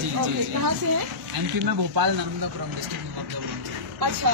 जी जी जी। कहाँ से हैं? एमपी में भोपाल नर्मदापुरम डिस्ट्रिक्ट में अच्छा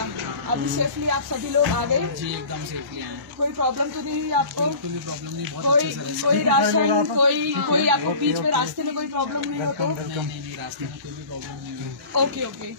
अभी सेफली आप सभी लोग आ गए? जी एकदम सेफली आए कोई प्रॉब्लम तो नहीं हुई आपको? बिल्कुल भी प्रॉब्लम नहीं बहुत कोई कोई राशन कोई कोई आपको बीच में रास्ते में कोई प्रॉब्लम नहीं हो तो? नहीं नहीं नहीं रास्ते में कोई भी प्रॉब्लम नहीं हुई ओके ओके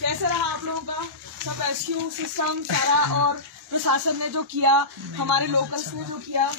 कैसा रहा आप लोगों का? सब रेस्क्यू सिस्टम सारा और प्रशासन ने जो किया हमारे लोकल्स ने जो किया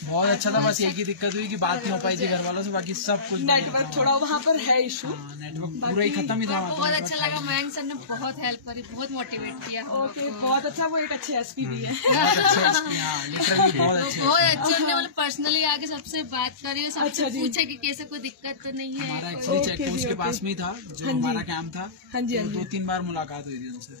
बहुत अच्छा था बस एक ही दिक्कत हुई कि बात नहीं हो पाई थी घर वालों से बाकी सब कुछ नेटवर्क थोड़ा वहाँ पर है इशू नेटवर्क पूरा ही खत्म ही था बहुत अच्छा लगा मयंक सर ने बहुत हेल्प करी बहुत मोटिवेट किया। ओके बहुत अच्छा वो एक अच्छे एसपी भी है। हाँ बहुत अच्छे बहुत अच्छे उन्होंने मतलब पर्सनली आके सबसे बात करी और अच्छा सबसे पूछा कि कैसे कोई दिक्कत तो नहीं हमारा है एक्चुअली चेक पोस्ट के पास में ही था जो हाँ हमारा कैंप था हाँ जी हाँ दो तीन बार मुलाकात हुई थी उनसे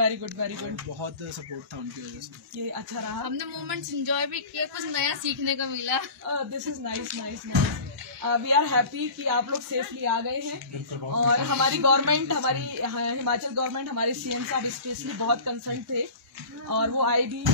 वेरी गुड वेरी गुड बहुत सपोर्ट था उनकी वजह से। ये अच्छा रहा। हमने मोमेंट्स एंजॉय भी किया कुछ नया सीखने को मिला। This is nice nice nice we are happy कि आप लोग सेफली आ गए हैं। और हमारी गवर्नमेंट हमारी हाँ, हिमाचल गवर्नमेंट हमारे सीएम साहब स्पेशली बहुत कंसर्न थे। और वो आए भी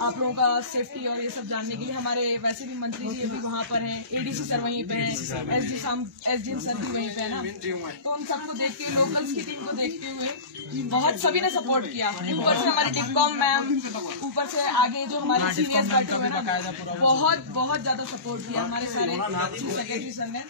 आप लोगों का सेफ्टी और ये सब जानने के लिए हमारे वैसे भी मंत्री जी भी वहाँ पर हैं एडीसी सर वहीं पे हैं S D S D sir भी वहीं पे है ना। तो उन सबको देख के लोकल्स की टीम को देखते हुए, बहुत सभी ने सपोर्ट किया। ऊपर से हमारे डिपकॉम मैम ऊपर से आगे जो हमारे सीनियर बैठे हुए ना, बहुत बहुत ज़्यादा सपोर्ट किया हमारे सारे चीफ सेक्रेटरी सर ने।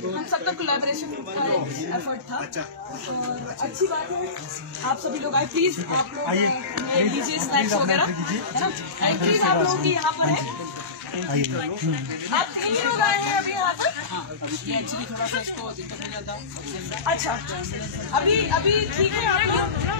तो हम सबका कोलेबोरेशन का एफर्ट था। और अच्छी बात है। आप सभी लोग आए प्लीज़ आप लोग लीजिए स्नैक्स वगैरह। है ना आप लोगों की यहाँ पर है। आप तीन लोग आए हैं अभी यहाँ पर अच्छा अभी अभी ठीक है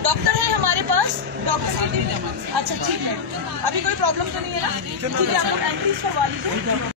डॉक्टर है हमारे पास। डॉक्टर अच्छा ठीक है। अभी कोई प्रॉब्लम तो नहीं है ना? ठीक है, आप लोग एंट्रीज करवा लीजिए।